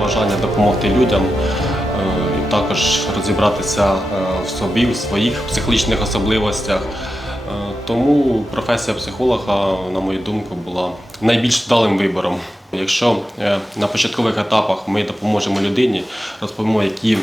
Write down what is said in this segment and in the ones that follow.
бажання допомогти людям е, і також розібратися е, в собі, в своїх психологічних особливостях. Е, Тому професія психолога, на мою думку, була найбільш вдалим вибором. Якщо на початкових етапах ми допоможемо людині, розповімо, які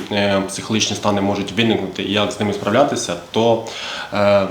психологічні стани можуть виникнути і як з ними справлятися, то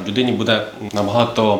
людині буде набагато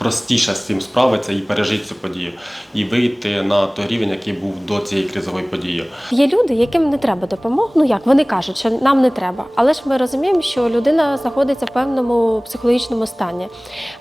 простіше з цим справитися і пережити цю подію, і вийти на той рівень, який був до цієї кризової події. Є люди, яким не треба допомоги. Ну як вони кажуть, що нам не треба. Але ж ми розуміємо, що людина знаходиться в певному психологічному стані.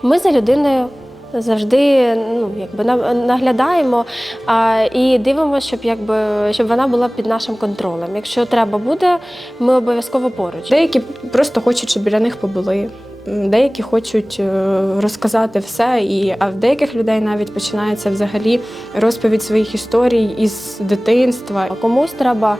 Ми за людиною. Завжди ну, якби на- наглядаємо а, і дивимося, щоб якби щоб вона була під нашим контролем. Якщо треба буде, ми обов'язково поруч. Деякі просто хочуть, щоб біля них побули. Деякі хочуть е, розказати все, і а в деяких людей навіть починається взагалі розповідь своїх історій із дитинства. Комусь треба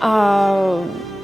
а,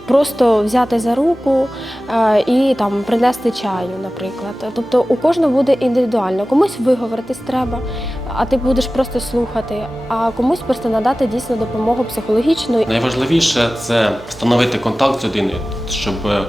просто взяти за руку а, і там принести чаю, наприклад. Тобто у кожного буде індивідуально. Комусь виговоритись треба, а ти будеш просто слухати, а комусь просто надати дійсно допомогу психологічну. Найважливіше це встановити контакт з людиною, щоб е,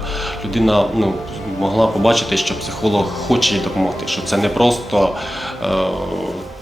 людина ну, могла побачити, що психолог хоче їй допомогти, що це не просто е,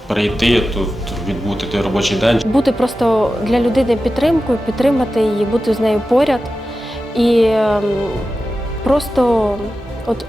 прийти тут, відбути той робочий день. Бути просто для людини підтримкою, підтримати її, бути з нею поряд і ем, просто от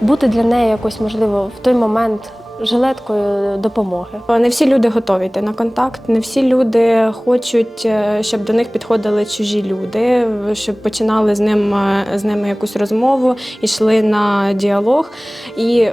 бути для неї якось можливо в той момент жилеткою допомоги. Не всі люди готові йти на контакт, не всі люди хочуть, е, щоб до них підходили чужі люди, щоб починали з ним е, з ними якусь розмову, йшли на діалог. І е,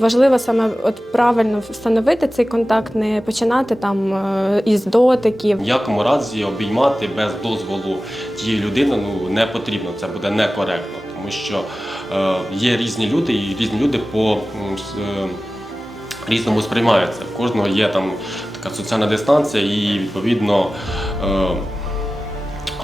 важливо саме от правильно встановити цей контакт, не починати там із дотиків. В якому разі обіймати без дозволу тієї людини ну, не потрібно, це буде некоректно, тому що е, є різні люди, і різні люди по е, різному сприймаються. В кожного є там така соціальна дистанція, і відповідно е,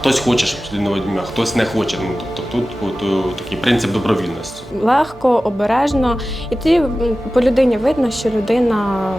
хтось хоче, щоб людина обіймала, хтось не хоче. Ну, тобто тут то, такий принцип добровільності. легко, обережно. І ти по людині видно, що людина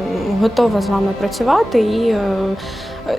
готова з вами працювати і е,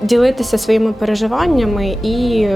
ділитися своїми переживаннями і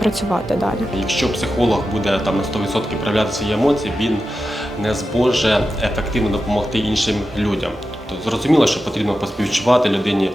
працювати далі. Якщо психолог буде там на 100% проявляти свої емоції, він не зможе ефективно допомогти іншим людям. Тобто зрозуміло, що потрібно поспівчувати людині,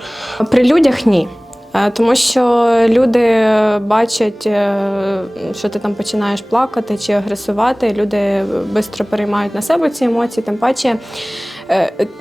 При людях ні. Е, Тому що люди бачать, е, що ти там починаєш плакати чи агресувати. Люди швидко переймають на себе ці емоції. Тим паче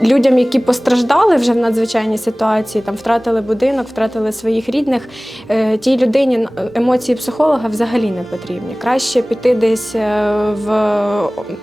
людям, які постраждали вже в надзвичайній ситуації, там втратили будинок, втратили своїх рідних. е, Тій людині емоції психолога взагалі не потрібні. Краще піти десь е, в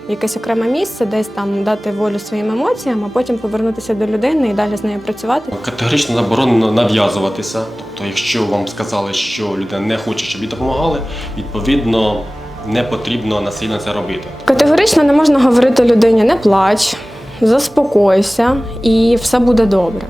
якесь окреме місце, десь там дати волю своїм емоціям, а потім повернутися до людини і далі з нею працювати. категорично заборонено нав'язуватися. Тобто, якщо вам сказали, що людина не хоче, щоб їй допомагали, відповідно не потрібно насильно це робити. Категорично не можна говорити людині не плач, заспокойся і все буде добре.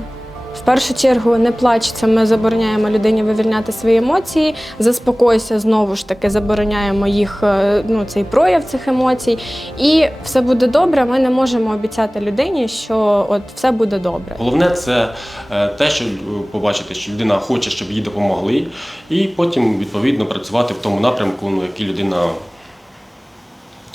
В першу чергу не плач, це ми забороняємо людині вивільняти свої емоції. Заспокойся, знову ж таки, забороняємо їх е, ну, цей прояв цих емоцій. І все буде добре. Ми не можемо обіцяти людині, що от все буде добре. Головне це е, те, що е, побачити, що людина хоче, щоб їй допомогли, і потім відповідно працювати в тому напрямку, ну, який людина.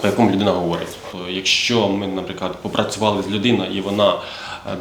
По якому людина говорить. Якщо ми, наприклад, попрацювали з людиною і вона е,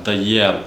дає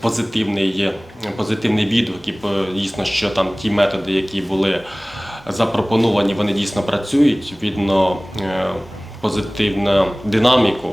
позитивний, е, позитивний відгук, і е, дійсно, що там ті методи, які були запропоновані, вони дійсно працюють, видно е, позитивну динаміку,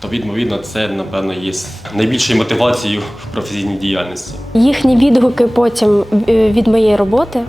то відповідно це, напевно, є найбільшою мотивацією в професійній діяльності. Їхні відгуки потім е, від моєї роботи.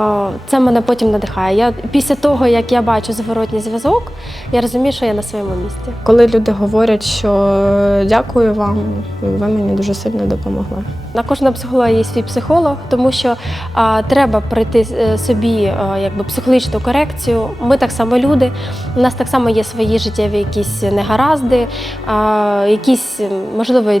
Це мене потім надихає. Я після того, як я бачу зворотній зв'язок, я розумію, що я на своєму місці. Коли люди говорять, що е, дякую вам, ви мені дуже сильно допомогли. На кожного психолога є свій психолог, тому що а, треба пройти е, собі а, якби психологічну корекцію. Ми так само люди. У нас так само є свої життєві якісь негаразди, а, якісь можливо і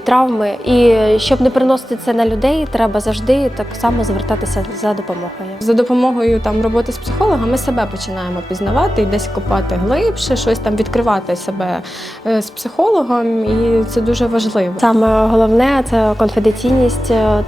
травми. І щоб не приносити це на людей, треба завжди так само звертатися за допомогою. За допомогою там роботи з психологом ми себе починаємо пізнавати і десь копати глибше, щось там відкривати себе е, з психологом, і це дуже важливо. Саме головне це конфіденційність, е, е,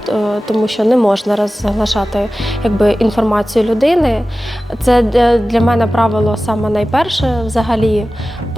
тому що не можна розглашати якби, інформацію людини. Це для- мене правило саме найперше взагалі,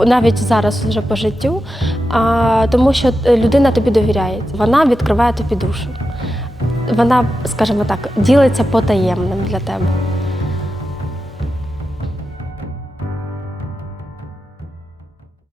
навіть зараз вже по життю, а, тому що людина тобі довіряє. Вона відкриває тобі душу. Вона, скажімо так, ділиться потаємним для тебе.